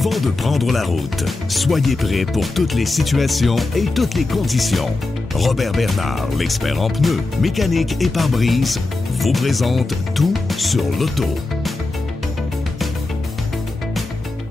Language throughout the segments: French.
Avant de prendre la route, soyez prêts pour toutes les situations et toutes les conditions. Robert Bernard, l'expert en pneus, mécanique et pare-brise, vous présente tout sur l'auto.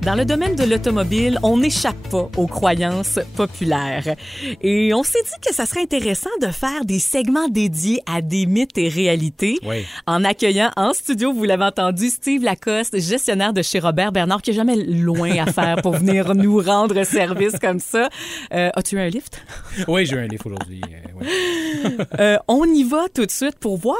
Dans le domaine de l'automobile, on n'échappe pas aux croyances populaires. Et on s'est dit que ça serait intéressant de faire des segments dédiés à des mythes et réalités. Oui. En accueillant en studio, vous l'avez entendu, Steve Lacoste, gestionnaire de chez Robert Bernard, qui n'a jamais loin à faire pour venir nous rendre service comme ça. Euh, As-tu eu un lift? Oui, j'ai eu un livre aujourd'hui. euh, ouais. Euh, on y va tout de suite pour voir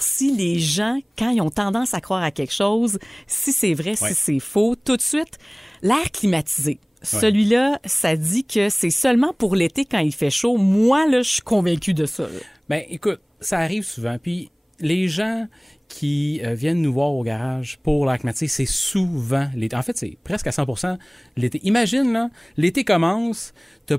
si les gens, quand ils ont tendance à croire à quelque chose, si c'est vrai, Ouais. si c'est faux. Tout de suite, l'air climatisé. Celui-là, ça dit que c'est seulement pour l'été quand il fait chaud. Moi, là, je suis convaincu de ça. là. Ben, écoute, ça arrive souvent. Puis les gens qui euh, viennent nous voir au garage pour l'air climatisé, c'est souvent l'été. En fait, c'est presque à 100% l'été. Imagine, là, l'été commence, t'as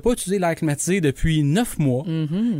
pas utilisé l'air climatisé depuis neuf mois,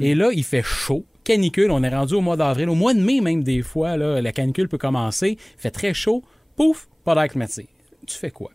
et là, il fait chaud. Canicule, on est rendu au mois d'avril, au mois de mai même des fois, là, la canicule peut commencer, il fait très chaud, pouf, pas d'air climatisé. Tu fais quoi?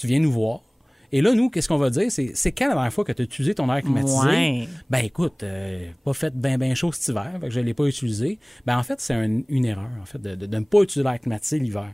Tu viens nous voir. Et là, nous, qu'est-ce qu'on va dire? C'est, quand la dernière fois que tu as utilisé ton air climatisé? Ouais. Ben écoute, euh, pas fait bien ben chaud cet hiver, fait que je l'ai pas utilisé. Ben en fait, c'est un- une erreur en fait de, de- de ne pas utiliser l'air climatisé l'hiver.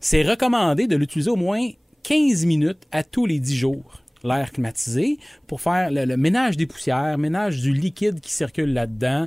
C'est recommandé de l'utiliser au moins 15 minutes à tous les 10 jours l'air climatisé pour faire le, le ménage des poussières, ménage du liquide qui circule là-dedans.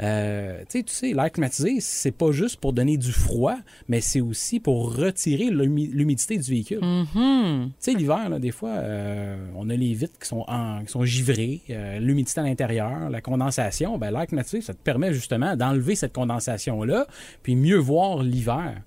Euh, tu sais, tu sais, l'air climatisé, c'est pas juste pour donner du froid, mais c'est aussi pour retirer l'humi- l'humidité du véhicule. Mhm. Tu sais, l'hiver, là, des fois, euh, on a les vitres qui sont, en- qui sont givrées, euh, l'humidité à l'intérieur, la condensation. Ben, l'air climatisé, ça te permet justement d'enlever cette condensation-là, puis mieux voir l'hiver.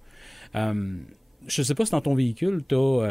Euh, je sais pas si dans ton véhicule, tu as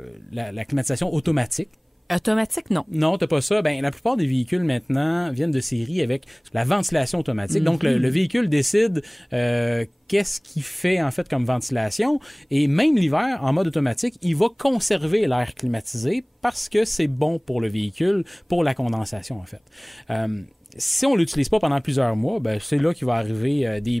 la, la climatisation automatique. Automatique, non. Non, t'as pas ça. Ben, la plupart des véhicules maintenant viennent de série avec la ventilation automatique. Donc, le, le véhicule décide euh, qu'est-ce qu'il fait en fait comme ventilation. Et même l'hiver, en mode automatique, il va conserver l'air climatisé parce que c'est bon pour le véhicule, pour la condensation en fait. Euh, si on l'utilise pas pendant plusieurs mois, ben, c'est là qu'il va arriver euh, des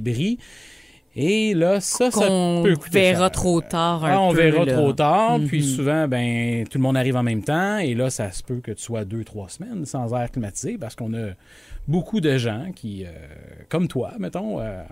bris. Et là, ça, ça peut coûter verra cher. trop tard un Ah, on peu, verra là. trop tard, puis Mhm. souvent, ben, tout le monde arrive en même temps, et là, ça se peut que tu sois deux, trois semaines sans air climatisé, parce qu'on a beaucoup de gens qui, euh, comme toi, mettons, euh,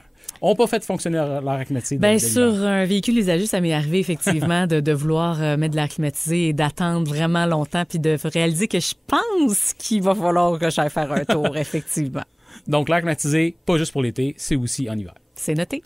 ont pas fait fonctionner l'air climatisé. de sur un véhicule usagé, ça m'est arrivé effectivement de, de vouloir euh, mettre de l'air climatisé et d'attendre vraiment longtemps puis de réaliser que je pense qu'il va falloir que j'aille faire un tour, effectivement. Donc, l'air climatisé, pas juste pour l'été, c'est aussi en hiver. C'est noté.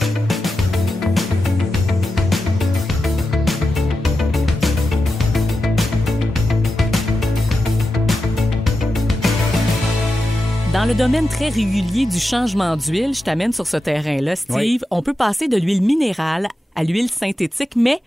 Dans le domaine très régulier du changement d'huile, je t'amène sur ce terrain-là, Steve. Oui. On peut passer de l'huile minérale à l'huile synthétique, mais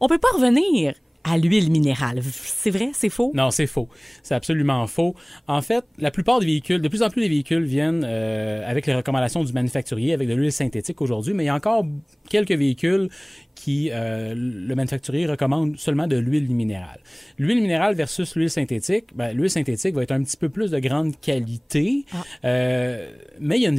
on peut pas revenir à l'huile minérale. C'est vrai? C'est faux? Non, c'est faux. C'est absolument faux. En fait, la plupart des véhicules, de plus en plus des véhicules viennent euh, avec les recommandations du manufacturier avec de l'huile synthétique aujourd'hui, mais il y a encore quelques véhicules qui euh, le manufacturier recommande seulement de l'huile minérale. L'huile minérale versus l'huile synthétique, ben, l'huile synthétique va être un petit peu plus de grande qualité, euh, mais il y a une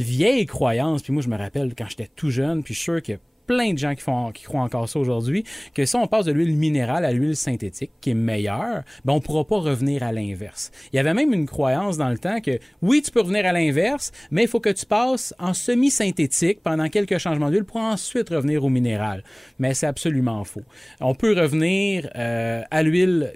vieille croyance, puis moi je me rappelle quand j'étais tout jeune, puis je suis sûr a plein de gens qui, croient encore ça aujourd'hui, que si on passe de l'huile minérale à l'huile synthétique, qui est meilleure, ben on ne pourra pas revenir à l'inverse. Il y avait même une croyance dans le temps que oui, tu peux revenir à l'inverse, mais il faut que tu passes en semi-synthétique pendant quelques changements d'huile pour ensuite revenir au minéral. Mais c'est absolument faux. On peut revenir euh, à l'huile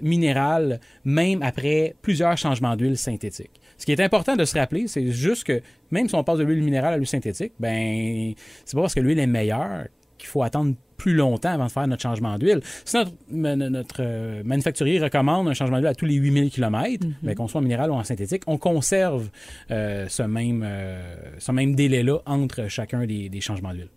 minérale même après plusieurs changements d'huile synthétique. Ce qui est important de se rappeler, c'est juste que même si on passe de l'huile minérale à l'huile synthétique, ben c'est pas parce que l'huile est meilleure qu'il faut attendre plus longtemps avant de faire notre changement d'huile. Si notre, euh, manufacturier recommande un changement d'huile à tous les 8000 km, ben, qu'on soit en minéral ou en synthétique, on conserve euh, ce même, euh, ce même délai-là entre chacun des, des changements d'huile.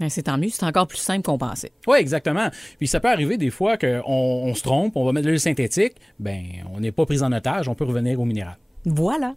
Ben, c'est tant mieux, c'est encore plus simple qu'on pensait. Oui, exactement. Puis ça peut arriver des fois qu'on on se trompe, on va mettre de l'huile synthétique, ben on n'est pas pris en otage, on peut revenir au minéral. Voilà.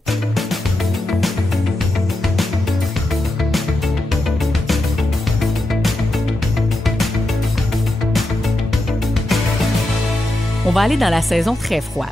On va aller dans la saison très froide.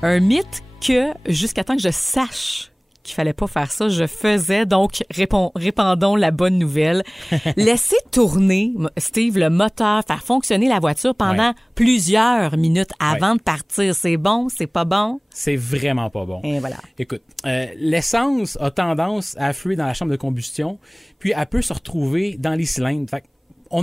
Un mythe que, jusqu'à temps que je sache qu'il fallait pas faire ça, je faisais. Donc, répond, répandons la bonne nouvelle. Laissez tourner, Steve, le moteur, faire fonctionner la voiture pendant plusieurs minutes avant de partir. C'est bon, c'est pas bon? C'est vraiment pas bon. Et voilà. Écoute, euh, l'essence a tendance à affluer dans la chambre de combustion, puis elle peut se retrouver dans les cylindres. Fait on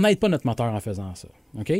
n'aide pas notre moteur en faisant ça. OK?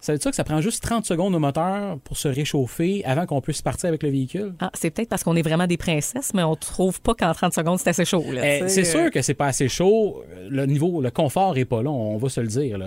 Ça veut dire que ça prend juste 30 secondes au moteur pour se réchauffer avant qu'on puisse partir avec le véhicule? Ah, c'est peut-être parce qu'on est vraiment des princesses, mais on trouve pas qu'en 30 secondes, c'est assez chaud. Eh, c'est sûr que c'est pas assez chaud. Le niveau, le confort est pas là, on va se le dire.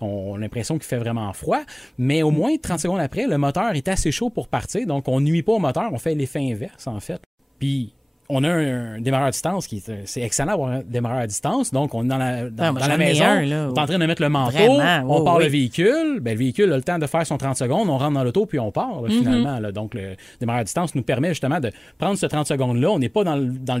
On a l'impression qu'il fait vraiment froid, mais au moins 30 secondes après, le moteur est assez chaud pour partir. Donc, on nuit pas au moteur, on fait l'effet inverse, en fait. Puis, on a un, démarreur à distance qui c'est excellent d'avoir un démarreur à distance. Donc, on est dans la, dans, ah, la maison, on est en train de mettre le manteau, on part le véhicule. Ben, le véhicule a le temps de faire son 30 secondes, on rentre dans l'auto puis on part mm-hmm. finalement. Donc, le démarreur à distance nous permet justement de prendre ce 30 secondes-là. On n'est pas dans le, dans le,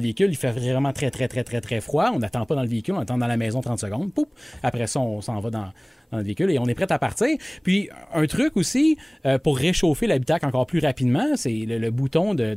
véhicule, il fait vraiment très, très, très, très, très froid. On n'attend pas dans le véhicule, on attend dans la maison 30 secondes. Poup! Après ça, on s'en va dans, dans le véhicule et on est prêt à partir. Puis un truc aussi euh, pour réchauffer l'habitacle encore plus rapidement, c'est le, bouton de,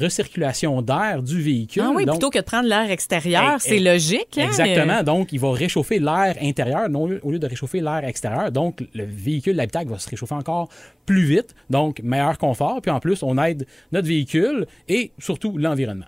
recirculation d'air du véhicule. Ah oui, plutôt que de prendre l'air extérieur, c'est logique. Hein? Exactement. Donc, il va réchauffer l'air intérieur non, au lieu de réchauffer l'air extérieur. Donc, le véhicule, l'habitacle va se réchauffer encore plus vite. Donc, meilleur confort. Puis en plus, on aide notre véhicule et surtout l'environnement.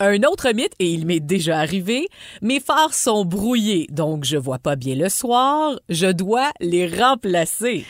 Un autre mythe, et il m'est déjà arrivé, mes phares sont brouillés, donc je vois pas bien le soir, je dois les remplacer.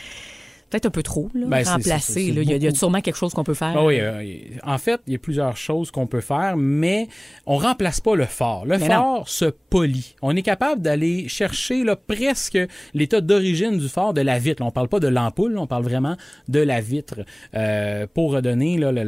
Peut-être un peu trop, là, ben, remplacer. Il y, a sûrement quelque chose qu'on peut faire. Ah oui, euh, en fait, il y a plusieurs choses qu'on peut faire, mais on remplace pas le phare. Le phare se polie. On est capable d'aller chercher là, presque l'état d'origine du phare de la vitre. On on parle pas de l'ampoule, on parle vraiment de la vitre euh, pour redonner là, le,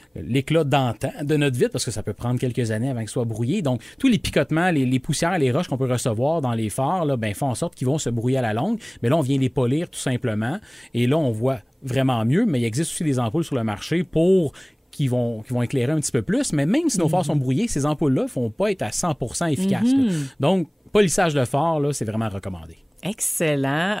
l'éclat d'antan de notre vitre, parce que ça peut prendre quelques années avant qu'il soit brouillé. Donc, tous les picotements, les, poussières, les roches qu'on peut recevoir dans les phares, là, ben, font en sorte qu'ils vont se brouiller à la longue. Mais là, on vient les polir tout simplement. Et là, on voit vraiment mieux. Mais il existe aussi des ampoules sur le marché pour qui vont, qui vont éclairer un petit peu plus. Mais même si nos phares sont brouillés, ces ampoules-là ne vont pas être à 100% efficaces. Mm-hmm. Donc, polissage de phare, là, c'est vraiment recommandé. Excellent.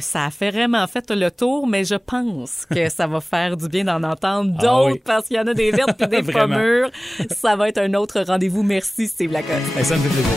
Ça a fait vraiment fait le tour, mais je pense que ça va faire du bien d'en entendre ah d'autres parce qu'il y en a des vertes et des fromures. Ça va être un autre rendez-vous. Merci, Steve Lacoste. Ça me fait plaisir.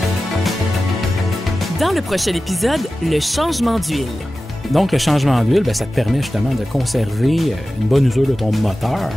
Dans le prochain épisode, le changement d'huile. Donc, le changement d'huile, ben, ça te permet justement de conserver euh, une bonne usure de ton moteur.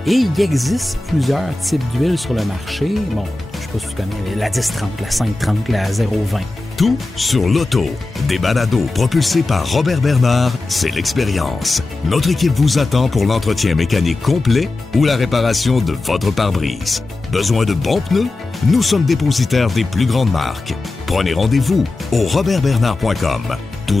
Et il existe plusieurs types d'huile sur le marché. Bon, je sais pas si tu connais la 1030, la 530, la 020. Tout sur l'auto. Des balados propulsés par Robert Bernard, c'est l'expérience. Notre équipe vous attend pour l'entretien mécanique complet ou la réparation de votre pare-brise. Besoin de bons pneus? Nous sommes dépositaires des plus grandes marques. Prenez rendez-vous au robertbernard.com. Tout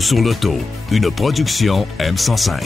sur l'auto, une production M105.